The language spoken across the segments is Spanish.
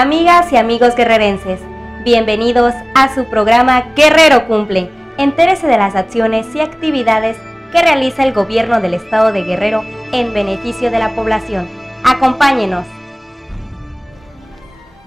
Amigas y amigos guerrerenses, bienvenidos a su programa Guerrero Cumple. Entérese de las acciones y actividades que realiza el gobierno del estado de Guerrero en beneficio de la población. Acompáñenos.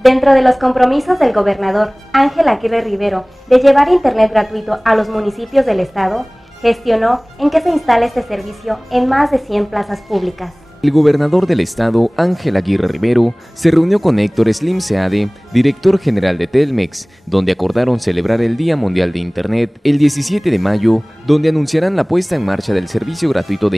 Dentro de los compromisos del gobernador Ángel Aguirre Rivero de llevar internet gratuito a los municipios del estado, gestionó en que se instale este servicio en más de 100 plazas públicas. El gobernador del estado, Ángel Aguirre Rivero, se reunió con Héctor Slim Seade, director general de Telmex, donde acordaron celebrar el Día Mundial de Internet el 17 de mayo, donde anunciarán la puesta en marcha del servicio gratuito de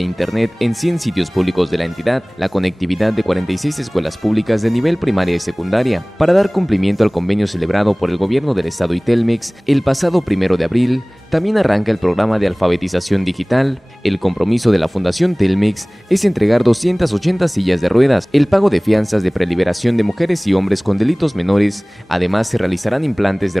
Internet en 100 sitios públicos de la entidad, la conectividad de 46 escuelas públicas de nivel primaria y secundaria, para dar cumplimiento al convenio celebrado por el gobierno del estado y Telmex el pasado primero de abril, también arranca el programa de alfabetización digital. El compromiso de la Fundación Telmex es entregar 280 sillas de ruedas, el pago de fianzas de preliberación de mujeres y hombres con delitos menores. Además, se realizarán implantes de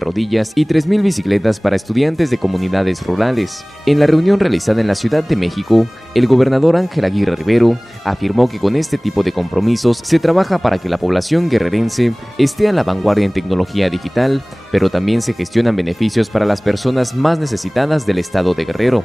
rodillas y 3.000 bicicletas para estudiantes de comunidades rurales. En la reunión realizada en la Ciudad de México, el gobernador Ángel Aguirre Rivero afirmó que con este tipo de compromisos se trabaja para que la población guerrerense esté a la vanguardia en tecnología digital, pero también se gestionan beneficios para las personas más necesitadas del estado de Guerrero.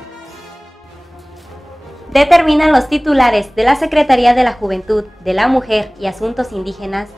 Determinan los titulares de la Secretaría de la Juventud, de la Mujer y Asuntos Indígenas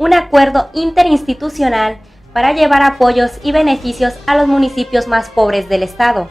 un acuerdo interinstitucional para llevar apoyos y beneficios a los municipios más pobres del estado.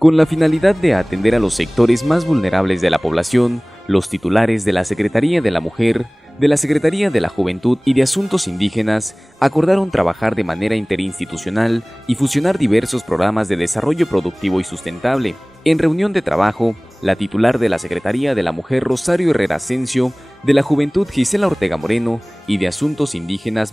Con la finalidad de atender a los sectores más vulnerables de la población, los titulares de la Secretaría de la Mujer, de la Secretaría de la Juventud y de Asuntos Indígenas acordaron trabajar de manera interinstitucional y fusionar diversos programas de desarrollo productivo y sustentable. En reunión de trabajo, la titular de la Secretaría de la Mujer Rosario Herrera Asensio, de la Juventud Gisela Ortega Moreno y de Asuntos Indígenas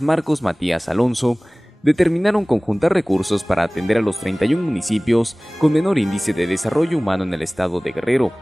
Marcos Matías Alonso determinaron conjuntar recursos para atender a los 31 municipios con menor índice de desarrollo humano en el estado de Guerrero,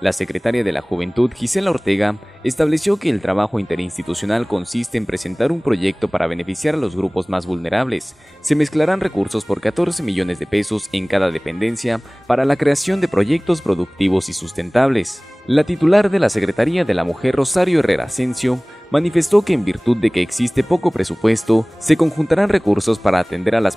la secretaria de la Juventud, Gisela Ortega, estableció que el trabajo interinstitucional consiste en presentar un proyecto para beneficiar a los grupos más vulnerables. Se mezclarán recursos por 14 millones de pesos en cada dependencia para la creación de proyectos productivos y sustentables. La titular de la Secretaría de la Mujer, Rosario Herrera Asensio, manifestó que en virtud de que existe poco presupuesto, se conjuntarán recursos para atender a las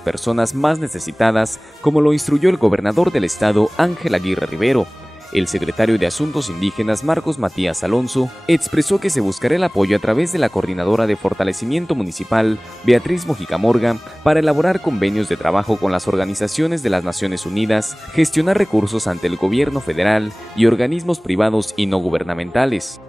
personas más necesitadas, como lo instruyó el gobernador del estado, Ángel Aguirre Rivero, el secretario de Asuntos Indígenas Marcos Matías Alonso expresó que se buscará el apoyo a través de la coordinadora de fortalecimiento municipal, Beatriz Mojica Morga, para elaborar convenios de trabajo con las organizaciones de las Naciones Unidas, gestionar recursos ante el gobierno federal y organismos privados y no gubernamentales.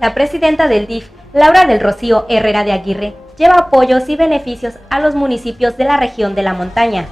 La presidenta del DIF, Laura del Rocío Herrera de Aguirre, lleva apoyos y beneficios a los municipios de la región de la montaña.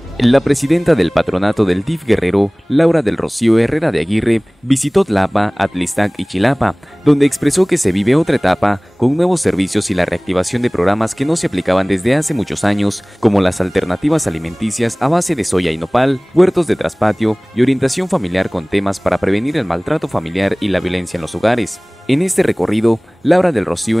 La presidenta del patronato del DIF Guerrero, Laura del Rocío Herrera de Aguirre, visitó Tlapa, Atlistac y Chilapa, donde expresó que se vive otra etapa con nuevos servicios y la reactivación de programas que no se aplicaban desde hace muchos años, como las alternativas alimenticias a base de soya y nopal, huertos de traspatio y orientación familiar con temas para prevenir el maltrato familiar y la violencia en los hogares. En este recorrido, Laura del Rocío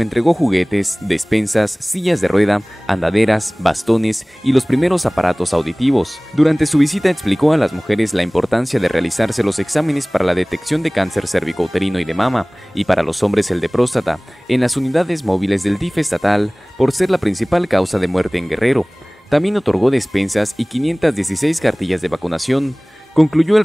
entregó juguetes, despensas, sillas de rueda, andaderas, bastones y los primeros aparatos auditivos. Durante su visita explicó a las mujeres la importancia de realizarse los exámenes para la detección de cáncer cervicouterino y de mama, y para los hombres el de próstata, en las unidades móviles del DIF estatal, por ser la principal causa de muerte en Guerrero. También otorgó despensas y 516 cartillas de vacunación concluyó el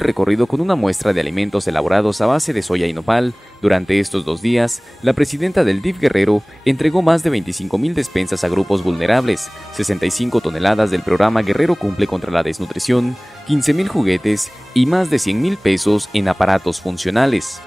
recorrido con una muestra de alimentos elaborados a base de soya y nopal. Durante estos dos días, la presidenta del DIF Guerrero entregó más de 25.000 despensas a grupos vulnerables, 65 toneladas del programa Guerrero Cumple contra la Desnutrición, 15.000 juguetes y más de 100.000 pesos en aparatos funcionales.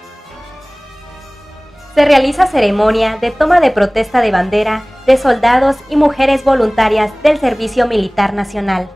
Se realiza ceremonia de toma de protesta de bandera de soldados y mujeres voluntarias del Servicio Militar Nacional.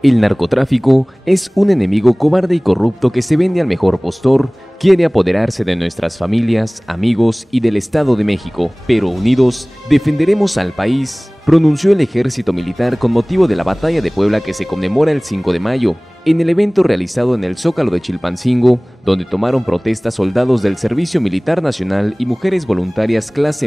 El narcotráfico es un enemigo cobarde y corrupto que se vende al mejor postor, quiere apoderarse de nuestras familias, amigos y del Estado de México, pero unidos defenderemos al país, pronunció el ejército militar con motivo de la batalla de Puebla que se conmemora el 5 de mayo, en el evento realizado en el Zócalo de Chilpancingo, donde tomaron protesta soldados del Servicio Militar Nacional y mujeres voluntarias clase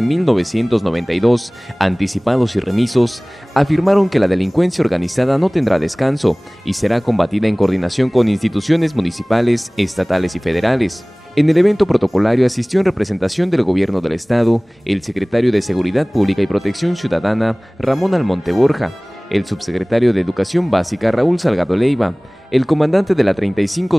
1992, anticipados y remisos, afirmaron que la delincuencia organizada no tendrá descanso y será combatida en coordinación con instituciones municipales, estatales y federales. En el evento protocolario asistió en representación del Gobierno del Estado el secretario de Seguridad Pública y Protección Ciudadana, Ramón Almonte Borja, el subsecretario de Educación Básica, Raúl Salgado Leiva, el comandante de la 35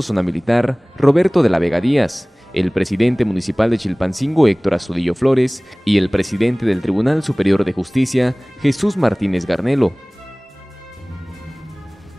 Zona Militar, Roberto de la Vega Díaz, el presidente municipal de Chilpancingo, Héctor Azudillo Flores, y el presidente del Tribunal Superior de Justicia, Jesús Martínez Garnelo.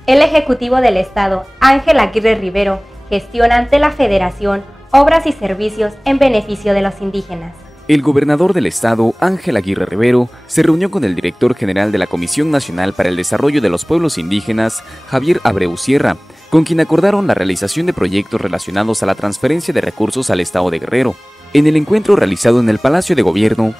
El Ejecutivo del Estado, Ángel Aguirre Rivero, gestiona ante la Federación obras y servicios en beneficio de los indígenas. El gobernador del estado, Ángel Aguirre Rivero, se reunió con el director general de la Comisión Nacional para el Desarrollo de los Pueblos Indígenas, Javier Abreu Sierra, con quien acordaron la realización de proyectos relacionados a la transferencia de recursos al estado de Guerrero. En el encuentro realizado en el Palacio de Gobierno,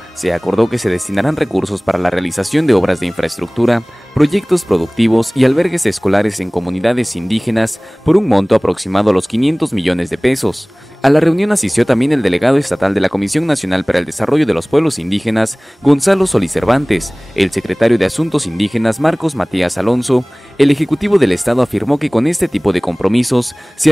se acordó que se destinarán recursos para la realización de obras de infraestructura, proyectos productivos y albergues escolares en comunidades indígenas por un monto aproximado a los 500 millones de pesos. A la reunión asistió también el delegado estatal de la Comisión Nacional para el Desarrollo de los Pueblos Indígenas, Gonzalo Solís Cervantes, el secretario de Asuntos Indígenas, Marcos Matías Alonso. El Ejecutivo del Estado afirmó que con este tipo de compromisos se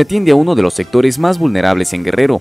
atiende a uno de los sectores más vulnerables en Guerrero,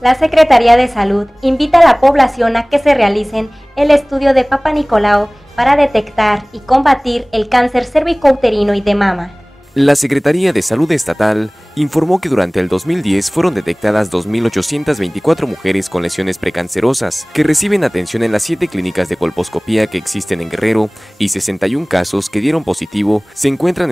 la Secretaría de Salud invita a la población a que se realicen el estudio de Papa Nicolau para detectar y combatir el cáncer cervicouterino y de mama. La Secretaría de Salud Estatal informó que durante el 2010 fueron detectadas 2.824 mujeres con lesiones precancerosas que reciben atención en las 7 clínicas de colposcopía que existen en Guerrero y 61 casos que dieron positivo se encuentran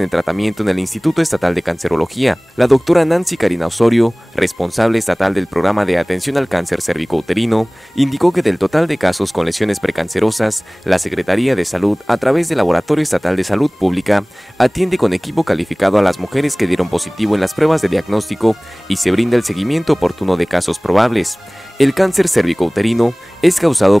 en tratamiento en el Instituto Estatal de Cancerología. La doctora Nancy Karina Osorio, responsable estatal del programa de atención al cáncer cervicouterino, indicó que del total de casos con lesiones precancerosas, la Secretaría de Salud, a través del Laboratorio Estatal de Salud Pública, atiende con equipo calificado a las mujeres que dieron positivo en las de diagnóstico y se brinda el seguimiento oportuno de casos probables. El cáncer cervicouterino es causado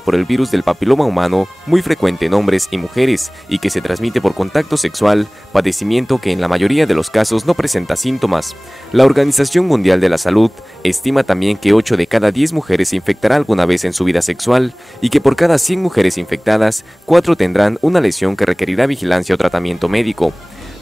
por el virus del papiloma humano, muy frecuente en hombres y mujeres, y que se transmite por contacto sexual, padecimiento que en la mayoría de los casos no presenta síntomas. La Organización Mundial de la Salud estima también que 8 de cada 10 mujeres se infectará alguna vez en su vida sexual, y que por cada 100 mujeres infectadas, 4 tendrán una lesión que requerirá vigilancia o tratamiento médico.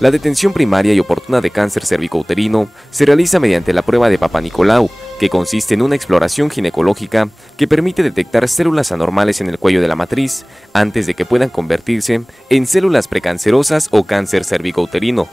La detención primaria y oportuna de cáncer cervicouterino se realiza mediante la prueba de Papa Nicolau, que consiste en una exploración ginecológica que permite detectar células anormales en el cuello de la matriz antes de que puedan convertirse en células precancerosas o cáncer cervicouterino.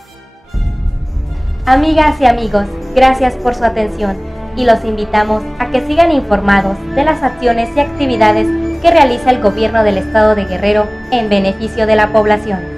Amigas y amigos, gracias por su atención y los invitamos a que sigan informados de las acciones y actividades que realiza el gobierno del estado de Guerrero en beneficio de la población.